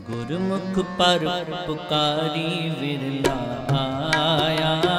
ਗੁਰਮੁਖ ਪਰ ਪੁਕਾਰੀ ਵਿਰਲਾ ਆਇਆ।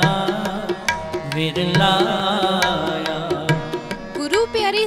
ਵਿਰਲਾ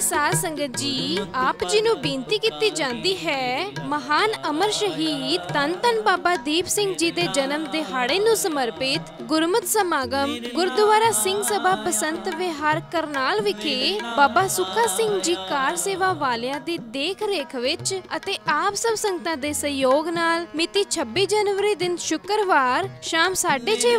ਸਾਧ ਸੰਗਤ ਜੀ, ਆਪ ਜੀ ਨੂੰ ਬੇਨਤੀ ਕੀਤੀ ਜਾਂਦੀ ਹੈ, ਮਹਾਨ ਅਮਰ ਸ਼ਹੀਦ ਤਨ ਤਨ ਬਾਬਾ ਦੀਪ ਸਿੰਘ ਜੀ ਦੇ ਜਨਮ ਦਿਹਾੜੇ ਨੂੰ ਸਮਰਪਿਤ ਗੁਰਮਤਿ ਸਮਾਗਮ ਗੁਰਦੁਆਰਾ ਸਿੰਘ ਸਭਾ ਬਸੰਤ ਵਿਹਾਰ ਕਰਨਾਲ ਵਿਖੇ ਬਾਬਾ ਸੁੱਖਾ ਸਿੰਘ ਜੀ ਕਾਰ ਸੇਵਾ ਵਾਲਿਆਂ ਦੀ ਦੇਖ ਰੇਖ ਵਿੱਚ ਅਤੇ ਆਪ ਸਭ ਸੰਗਤਾਂ ਦੇ ਸਹਿਯੋਗ ਨਾਲ ਮਿਤੀ 26 ਜਨਵਰੀ ਦਿਨ ਸ਼ੁੱਕਰਵਾਰ ਸ਼ਾਮ 6:30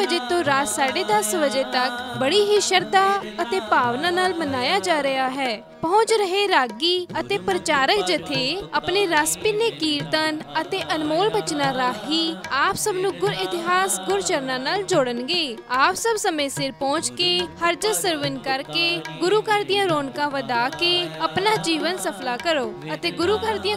ਵਜੇ ਤੋਂ ਰਾਤ 10:30 ਵਜੇ ਤੱਕ ਬੜੀ ਹੀ ਸ਼ਰਧਾ ਅਤੇ ਭਾਵਨਾ ਨਾਲ ਮਨਾਇਆ ਜਾ ਰਿਹਾ ਹੈ। ਪਹੁੰਚ ਰਹੇ ਰਾਗੀ ਅਤੇ ਪ੍ਰਚਾਰਕ ਜਥੇ ਆਪਣੇ ਰਸ ਭਿੰਨੇ ਕੀਰਤਨ ਅਤੇ ਅਨਮੋਲ ਬਚਨਾਂ ਰਾਹੀਂ ਆਪ ਸਭ ਨੂੰ ਗੁਰ ਇਤਿਹਾਸ, ਗੁਰ ਚਰਨਾਂ ਨਾਲ ਜੋੜਨਗੇ। ਆਪ ਸਭ ਸਮੇਂ ਸਿਰ ਪਹੁੰਚ ਕੇ ਹਰਜਸ ਸਰਵਨ ਕਰਕੇ ਗੁਰੂ ਘਰ ਦੀਆਂ ਰੌਣਕਾਂ ਵਧਾ ਕੇ ਆਪਣਾ ਜੀਵਨ ਸਫਲਾ ਕਰੋ ਅਤੇ ਗੁਰੂ ਘਰ ਦੀਆਂ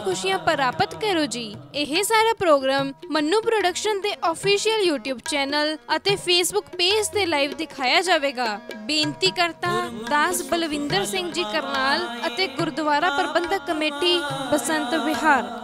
ਖੁਸ਼ੀਆਂ ਪ੍ਰਾਪਤ ਕਰੋ ਜੀ। ਇਹ ਸਾਰਾ ਪ੍ਰੋਗਰਾਮ ਮੰਨੂ ਪ੍ਰੋਡਕਸ਼ਨ ਦੇ ਅਫੀਸ਼ੀਅਲ YouTube ਚੈਨਲ ਅਤੇ Facebook ਪੇਜ ਤੇ ਲਾਈਵ ਦਿਖਾਇਆ ਜਾਵੇਗਾ। ਬੇਨਤੀ ਕਰਤਾ ਦਾਸ ਬਲਵਿੰਦਰ ਸਿੰਘ ਜੀ ਕਰਨਾਲ ਅਤੇ ਗੁਰਦੁਆਰਾ ਪ੍ਰਬੰਧਕ ਕਮੇਟੀ ਬਸੰਤ ਵਿਹਾਰ।